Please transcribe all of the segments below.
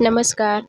नमस्कार.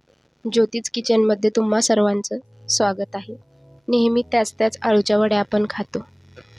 ज्योतीज किचनमध्ये तुम्हा सर्वांचं स्वागत आहे. नेहमी त्याच त्याच आळूच्या वड्या आपण खातो.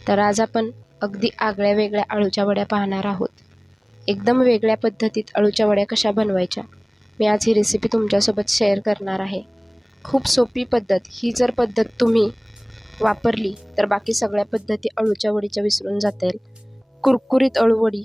तर आज आपण अगदी आगळ्या वेगळ्या आळूच्या वड्या पाहणार आहोत. एकदम वेगळ्या पद्धतीत आळूच्या वड्या कशा बनवायच्या मी आज ही रेसिपी तुमच्यासोबत शेअर करणार आहे. खूप सोपी पद्धत. ही जर पद्धत तुम्ही वापरली तर बाकी सगळ्या पद्धती अळूच्या वडीच्या विसरून जाता येईल. कुरकुरीत अळूवडी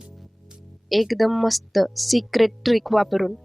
एकदम मस्त सिक्रेट ट्रिक वापरून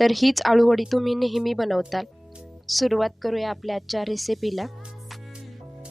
तर हीच आळूवडी तुम्ही नेहमी बनवताल. सुरुवात करूया आपल्या आजच्या रेसिपीला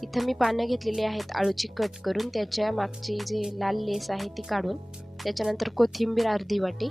इथं मी पानं घेतलेली आहेत आळूची कट करून. त्याच्या मागची जी लाल लेस आहे ती काढून त्याच्यानंतर कोथिंबीर अर्धी वाटी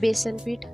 बेसन पीठ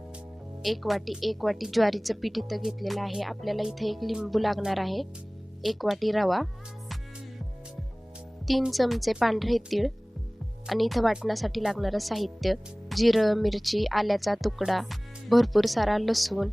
एक वाटी एक वाटी ज्वारीचं पीठ इथं घेतलेलं आहे. आपल्याला इथं एक लिंबू लागणार आहे एक वाटी रवा तीन चमचे पांढरे तीळ आणि इथं वाटण्यासाठी लागणारं साहित्य जिरं मिरची आल्याचा तुकडा भरपूर सारा लसूण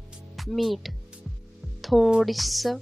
मीठ थोडीसं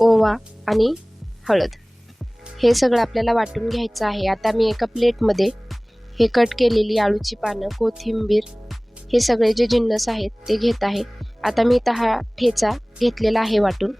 ओवा आणि हळद. हे सगळं आपल्याला वाटून घ्यायचं आहे. आता मी एका प्लेटमध्ये हे कट केलेली आळूची पानं कोथिंबीर हे सगळे जे जिन्नस आहेत ते घेत आहे. आता मी इथं हा ठेचा घेतलेला आहे वाटून.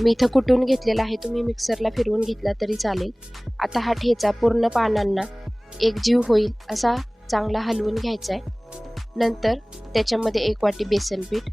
मी इथं कुटून घेतलेला आहे. तुम्ही मिक्सरला फिरवून घेतला तरी चालेल. आता हा ठेचा पूर्ण पानांना एकजीव होईल असा चांगला हलवून घ्यायचा आहे. नंतर त्याच्यामध्ये एक वाटी बेसन पीठ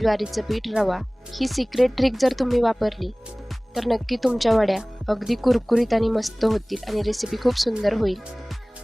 ज्वारीचं पीठ रवा. ही सिक्रेट ट्रिक जर तुम्ही वापरली तर नक्की तुमच्या वड्या अगदी कुरकुरीत आणि मस्त होतील आणि रेसिपी खूप सुंदर होईल.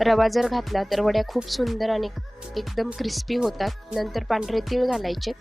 रवा जर घातला तर वड्या खूप सुंदर आणि एकदम क्रिस्पी होतात. नंतर पांढरे तीळ घालायचे.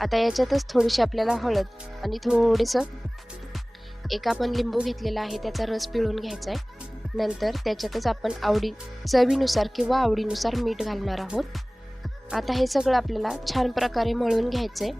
आता याच्यातच थोडीशी आपल्याला हळद आणि थोडंसं एक आपण लिंबू घेतलेला आहे त्याचा रस पिळून घ्यायचा आहे. नंतर त्याच्यातच आपण आवडी चवीनुसार किंवा आवडीनुसार मीठ घालणार आहोत. आता हे सगळं आपल्याला छान प्रकारे मळून घ्यायचं आहे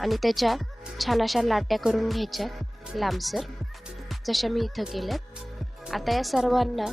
आणि त्याच्या छान अशा लाट्या करून घ्यायच्या लांबसर जशा मी इथं केल्यात. आता या सर्वांना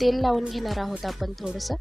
तेल लावून घेणार आहोत आपण थोडंसं.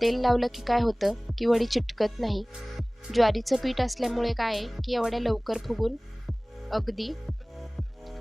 तेल लावलं की काय होतं की वडी चिटकत नाही. ज्वारीचं पीठ असल्यामुळे काय आहे की एवढ्या लवकर फुगून अगदी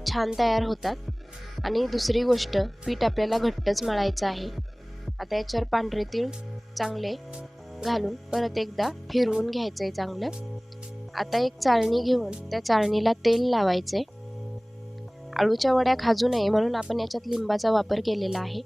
छान तयार होतात. आणि दुसरी गोष्ट पीठ आपल्याला घट्टच मळायचं आहे. आता याच्यावर पांढरे तीळ चांगले घालून परत एकदा फिरवून घ्यायचं आहे चांगलं. आता एक चाळणी घेऊन त्या चाळणीला तेल लावायचे आळूच्या वड्या खाजू नये म्हणून आपण याच्यात लिंबाचा वापर केलेला आहे.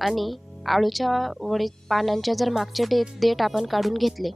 आणि आळूच्या वडी पानांच्या जर मागचे डेट देठ आपण काढून घेतले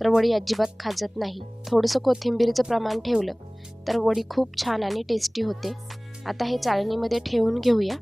तर वडी अजिबात खाजत नाही. थोडंसं कोथिंबीरीचं प्रमाण ठेवलं तर वडी खूप छान आणि टेस्टी होते. आता हे चाळणीमध्ये ठेवून घेऊया.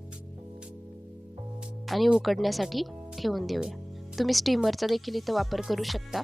आणि उकडण्यासाठी ठेवून देऊया. तुम्ही स्टीमरचा देखील इथं वापर करू शकता.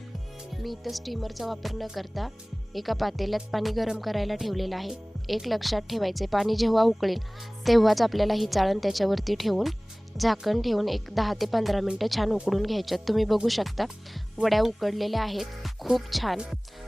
मी इथं स्टीमरचा वापर न करता एका पातेल्यात पाणी गरम करायला ठेवलेलं आहे. एक लक्षात ठेवायचे पाणी जेव्हा उकळेल तेव्हाच आपल्याला ही चाळण त्याच्यावरती ठेवून झाकण ठेवून एक दहा ते पंधरा मिनटं छान उकडून घ्यायच्यात तुम्ही बघू शकता वड्या उकडलेल्या आहेत खूप छान.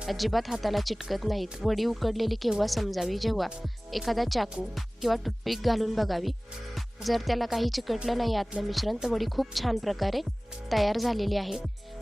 अजिबात हाताला चिटकत नाहीत. वडी उकडलेली केव्हा समजावी? जेव्हा एखादा चाकू किंवा टूथपिक घालून बघावी. जर त्याला काही चिकटलं नाही आतलं मिश्रण तर वडी खूप छान प्रकारे तयार झालेली आहे.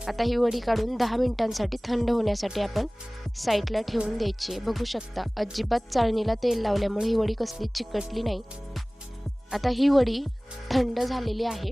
आता ही वडी काढून दहा मिनिटांसाठी थंड होण्यासाठी आपण साईडला ठेवून द्यायची आहे. बघू शकता अजिबात चाळणीला तेल लावल्यामुळे ही वडी कसली चिकटली नाही. आता ही वडी थंड झालेली आहे.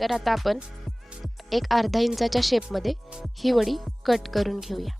तर आता आपण एक अर्धा इंचाच्या शेपमध्ये ही वडी कट करून घेऊया.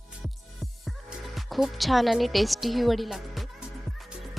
खूप छान आणि टेस्टी ही वडी लागते.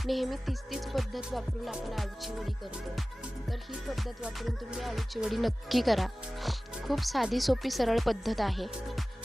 नेहमी तीच तीच पद्धत वापरून आपण आळूची वडी करतो. तर ही पद्धत वापरून तुम्ही आळूची वडी नक्की करा. खूप साधी सोपी सरळ पद्धत आहे.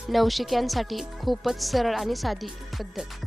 नवशिक्यांसाठी खूपच सरळ आणि साधी पद्धत.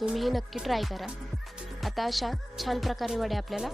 तुम्ही ही नक्की ट्राय करा. आता अशा छान प्रकारे वड्या आपल्याला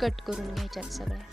कट करून घ्यायच्यात सगळ्या.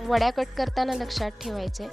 वड्या कट करताना लक्षात ठेवायचे.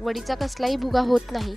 वडीचा कसलाही भुगा होत नाही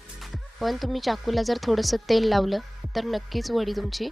पण तुम्ही चाकूला जर थोडंसं तेल लावलं तर नक्कीच वडी तुमची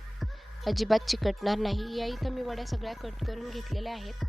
अजिबात चिकटणार नाही. या इथं मी वड्या सगळ्या कट करून घेतलेल्या आहेत.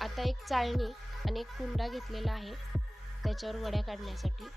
आता एक चाळणी आणि एक कुंडा घेतलेला आहे त्याच्यावर वड्या काढण्यासाठी.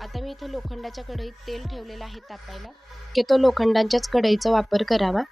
आता मी इथं लोखंडाच्या कढईत तेल ठेवलेलं आहे तापायला. की तो लोखंडांच्याच कढईचा वापर करावा.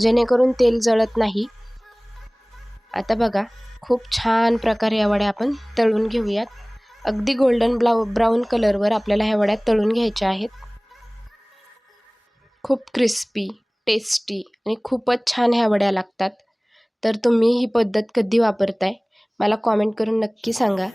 जेणेकरून तेल जळत नाही. आता बघा खूप छान प्रकारे या वड्या आपण तळून घेऊयात. अगदी गोल्डन ब्लाउ ब्राऊन कलरवर आपल्याला ह्या वड्या तळून घ्यायच्या आहेत. खूप क्रिस्पी टेस्टी आणि खूपच छान ह्या वड्या लागतात. तर तुम्ही ही पद्धत कधी वापरताय? मला कॉमेंट करून नक्की सांगा.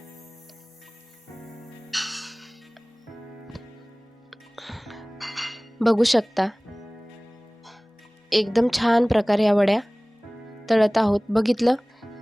बघू शकता. एकदम छान प्रकारे या वड्या तळत आहोत. बघितलं?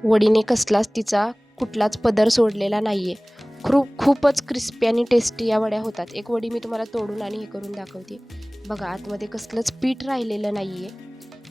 वडीने कसलाच तिचा कुठलाच पदर सोडलेला नाही आहे खूप खूपच क्रिस्पी आणि टेस्टी या वड्या होतात. एक वडी मी तुम्हाला तोडून आणि हे करून दाखवते. बघा आतमध्ये कसलंच पीठ राहिलेलं नाही आहे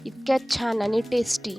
इतक्या छान आणि टेस्टी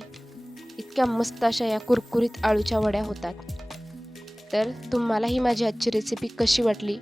इतक्या मस्त अशा या कुरकुरीत आळूच्या वड्या होतात. तर तुम्हाला ही माझी आजची रेसिपी कशी वाटली?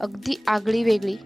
अगदी आगळी वेगळी.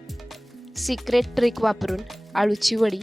सिक्रेट ट्रिक वापरून आळूची वडी.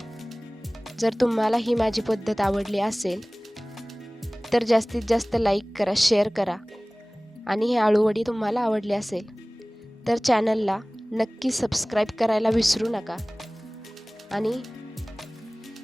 जर तुम्हाला ही माझी पद्धत आवडली असेल तर जास्तीत जास्त लाईक करा शेअर करा. आणि हे आळूवडी तुम्हाला आवडली असेल तर चॅनलला नक्की सबस्क्राईब करायला विसरू नका. आणि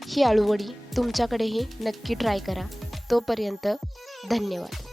ही आळूवडी तुमच्याकडेही नक्की ट्राय करा. तोपर्यंत धन्यवाद.